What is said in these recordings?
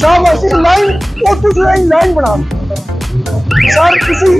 शाबाश ये लाइन वो तो जो लाइन बना। सर किसी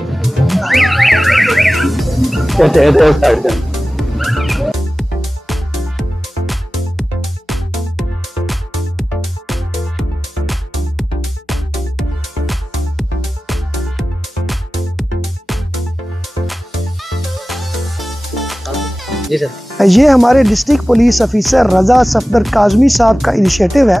जी सर। ये हमारे district police officer Raza Safdar Kazmi साहब का इनिशिएटिव है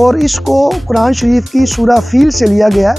और इसको कुरान शरीफ की सूरा फील से लिया गया है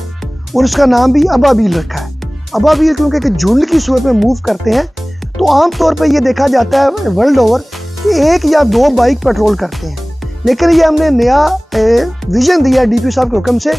और उसका नाम भी अबाबील रखा है। अबाबील क्योंकि एक झुंड की सूरत में मूव करते हैं तो आमतौर पर ये देखा जाता है वर्ल्ड ओवर कि एक या दो बाइक पेट्रोल करते हैं। लेकिन ये हमने नया विजन दिया डी पी साहब के हुक्म से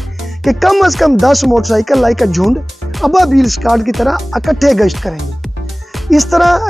कि कम अज़ कम दस मोटरसाइकिल लाइक का झुंड अबाबील स्काड की तरह इकट्ठे गश्त करेंगे। इस तरह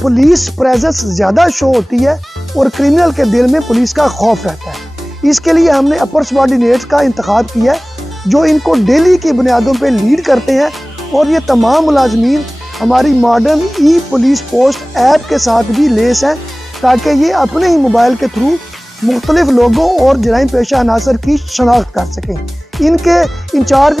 पुलिस प्रेजेंस ज़्यादा शो होती है और क्रिमिनल के दिल में पुलिस का खौफ रहता है। इसके लिए हमने अपर सबॉर्डिनेट्स का इंतखब किया है, जो इनको डेली की बुनियादों पर लीड करते हैं और ये तमाम मुलाजमीन हमारी modern e police post app के साथ भी लेस हैं, ताकि ये अपने ही मोबाइल के थ्रू मुख्तलिफ़ लोगों और जराइम पेशा अनासर की शनाख्त कर सकें। इनके इंचार्ज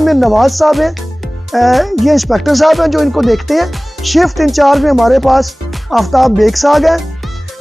में नवाज़ साहब हैं ये इंस्पेक्टर साहब हैं जो इनको देखते हैं। शिफ्ट इंचार्ज में हमारे पास आफ्ताब बेग साहब हैं,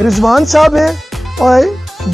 रिजवान साहब हैं, और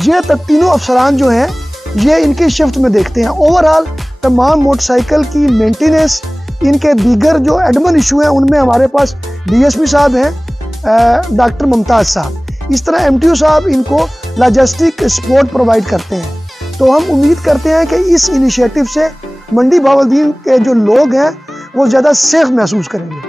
ये तीनों अफसरान जो हैं, ये इनकी शिफ्ट में देखते हैं। ओवरऑल तमाम मोटरसाइकिल की मेंटेनेंस इनके दीगर जो एडमन इशू हैं उनमें हमारे पास डीएसपी साहब हैं डॉक्टर मुमताज़ साहब। इस तरह एमटीओ साहब इनको लॉजिस्टिक सपोर्ट प्रोवाइड करते हैं। तो हम उम्मीद करते हैं कि इस इनिशिएटिव से मंडी बावलदीन के जो लोग हैं वो ज़्यादा सेफ़ महसूस करेंगे।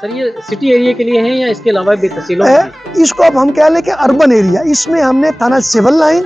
सर ये सिटी एरिया के लिए है या इसके अलावा भी तहसीलों इसको अब हम कह लें कि अर्बन एरिया इसमें हमने थाना सिविल लाइन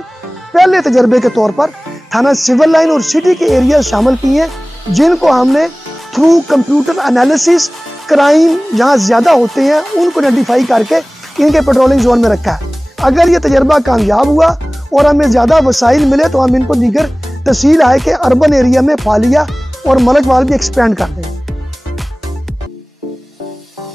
पहले तजर्बे के तौर पर थाना सिविल लाइन और सिटी के एरिया शामिल किए हैं जिनको हमने थ्रू कंप्यूटर एनालिसिस क्राइम जहाँ ज़्यादा होते हैं, उनको आइडेंटिफाई करके इनके पेट्रोलिंग जोन में रखा है। अगर ये तजर्बा कामयाब हुआ और हमें ज़्यादा वसाइल मिले तो हम इनको दीगर तहसील आए के अर्बन एरिया में फालिया और मलकवाल भी एक्सपेंड कर दें।